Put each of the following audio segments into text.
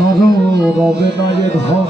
কারও রবে না এ ধন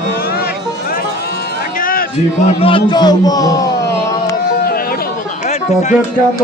জীবন। তবে কেন?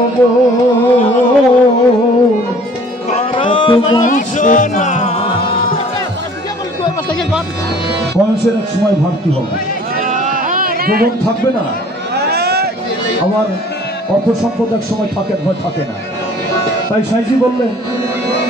বয়সের এক সময় ভাবতে হবে যৌবন থাকবে না আমার অর্থ সম্পদ এক সময় থাকে ভয় থাকে না তাই সাইজি বললেন,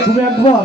তুমি একবার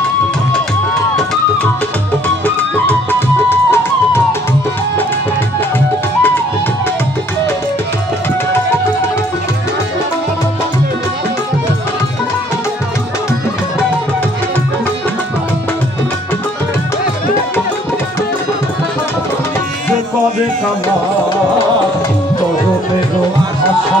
করে কামার তরণের আশা,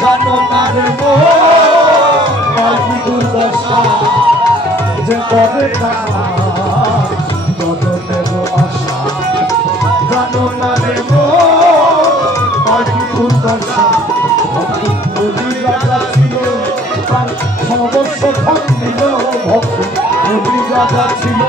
জানো না রে গো দুর্দশা, যে করে কামার তরণের আশা, জানো না রে গো দুর্দশা। সর্বস্ব ধন ভক্ত রাজা ছিল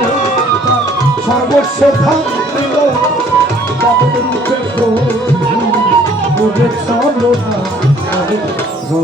সর্বস্ব ধন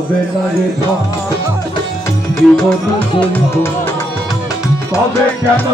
রবে না রে জীবন জৈব তবে কেন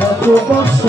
এত বর্ষ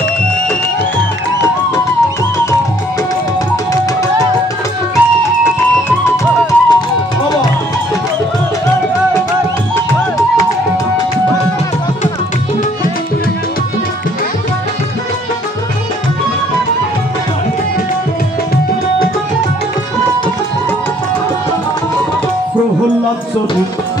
প্রহ্লাদ চরিত্র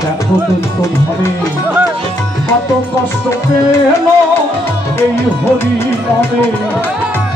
দেখো ধরে কত কষ্ট পেল এই হরি নামে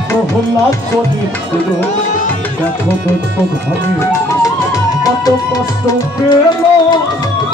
প্রহ্লাদ চরিত্র দেখো ধরে কত কষ্ট পেল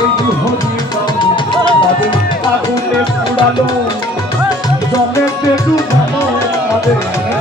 এই হরি নামে আগুনে পুরালো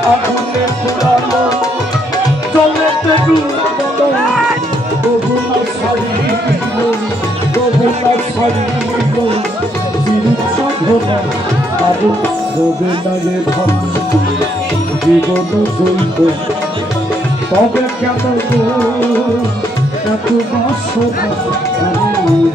আগুনে পুরালো জীবন জৈব তবে কেন এত বাসনা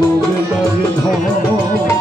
রবে লাগে ভাব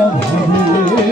ভাবে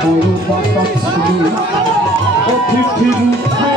বড় দাতা ছিল অতিথি রূপে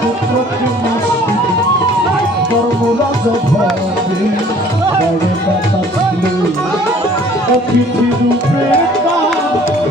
পুত্রকে মাসি কর্মরাজা ভাবে বড় দাতা ছিল অতিথি রূপে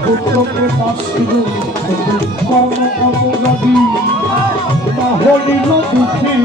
পুত্রকে মাসিল কর্ম অপরাধী না হইল দুঃখী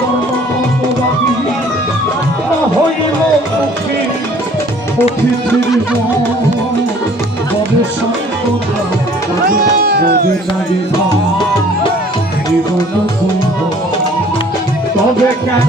কর্ম অপরাধী না হইল দুঃখী অতিথির হবে সান্ত্বনা রবে নারী জীবন তবে কেন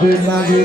রবে লাগে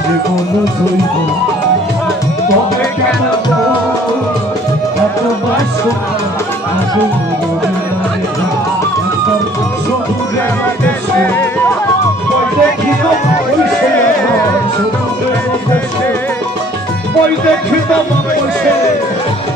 যে কোনো জৈব তবে কেন এত বসে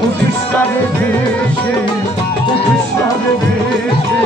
উঠিস তারে ভেসে উঠিস ভেসে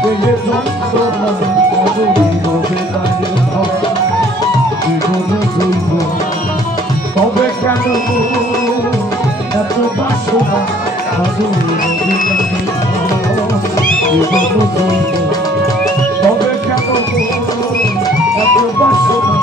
পেলে যন্ত্রণা এত বাসনা তবে কেন এত বাসনা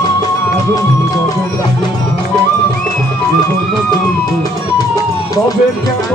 তবে কেন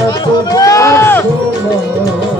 এত বাসনা